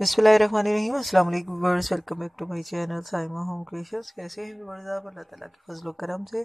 बिस्मिल्लाहिर्रहमानिर्रहीम। अस्सलाम वालेकुम back to my channel Saima home creations. कैसे हैं व्यूअर्स आप? अल्लाह ताला के फजल करम से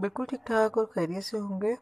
बिल्कुल ठीक ठाक और खैरियत से होंगे।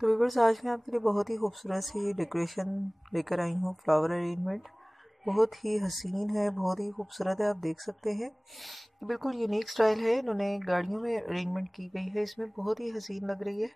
तो व्यूअर्स, आज मैं आपके लिए बहुत ही खूबसूरत सी डेकोरेशन लेकर आई हूँ, फ्लावर अरेंजमेंट। बहुत ही हसीन है बहुत ही खूबसूरत है आप देख सकते हैं। बिल्कुल यूनिक स्टाइल है इन्होंने गाड़ियों में अरेंजमेंट की गई है इसमें बहुत ही हसीन लग रही है।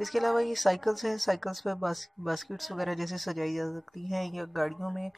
इसके अलावा ये साइकिल्स हैं साइकिल्स पर बास, बास्केट्स वगैरह जैसे सजाई जा सकती हैं या गाड़ियों में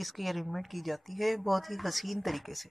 इसकी अरेंजमेंट की जाती है बहुत ही हसीन तरीके से।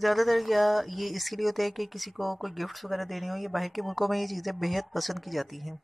ज़्यादातर या ये इसलिए होता है कि किसी को कोई गिफ्ट्स वगैरह देने हो या बाहर के मुल्कों में ये चीज़ें बेहद पसंद की जाती हैं।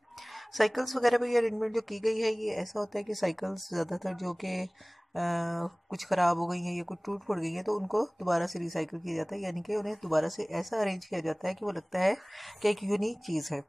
साइकिल्स वगैरह पर ये अरेंजमेंट जो की गई है ये ऐसा होता है कि साइकिल्स ज़्यादातर जो कि कुछ ख़राब हो गई हैं या कुछ टूट फूट गई हैं तो उनको दोबारा से रिसाइकिल किया जाता है। यानी कि उन्हें दोबारा से ऐसा अरेंज किया जाता है कि वो लगता है कि एक यूनिक चीज़ है।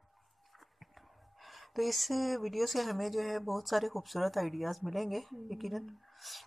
तो इस वीडियो से हमें जो है बहुत सारे खूबसूरत आइडियाज़ मिलेंगे यकीन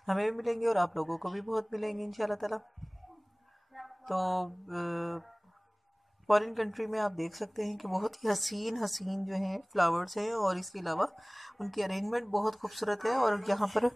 हमें भी मिलेंगे और आप लोगों को भी बहुत मिलेंगे इन ताला। तो फॉरेन कंट्री में आप देख सकते हैं कि बहुत ही हसीन हसीन जो हैं फ्लावर्स हैं और इसके अलावा उनकी अरेंजमेंट बहुत खूबसूरत है और यहाँ पर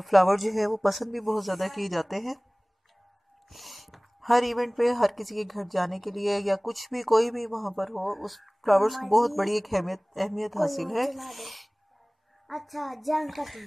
फ्लावर जो है वो पसंद भी बहुत ज़्यादा किए जाते हैं। हर इवेंट पे हर किसी के घर जाने के लिए या कुछ भी कोई भी वहाँ पर हो उस फ्लावर्स को बहुत बड़ी एक अहमियत अहमियत हासिल है। अच्छा जानकारी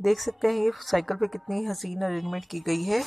देख सकते हैं ये साइकिल पे कितनी हसीन अरेंजमेंट की गई है।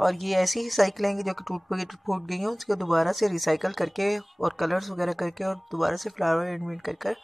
और ये ऐसी ही साइकिल हैं जो कि टूट टूट फूट गई हैं, उसको दोबारा से रिसाइकल करके और कलर्स वगैरह करके और दोबारा से फ्लावर अरेंजमेंट कर कर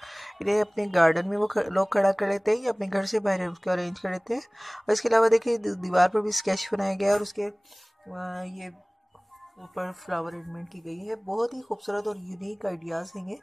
इन्हें अपने गार्डन में वो लोग खड़ा कर लेते हैं या अपने घर से बाहर उसको अरेंज कर लेते हैं। और इसके अलावा देखिए दीवार पर भी स्केच बनाया गया है और उसके ये ऊपर फ्लावर अरेंजमेंट की गई है। बहुत ही खूबसूरत और यूनिक आइडियाज़ हैं ये,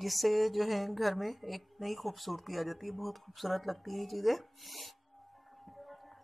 जिससे जो है घर में एक नई खूबसूरती आ जाती है। बहुत खूबसूरत लगती है ये चीज़ें।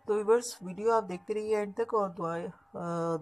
तो वीवर्स वीडियो आप देखते रहिए एंड तक और दुआएँ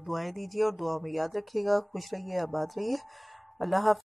दुआएँ दीजिए और दुआ में याद रखिएगा। खुश रहिए, आबाद रहिए। अल्लाह हाफ़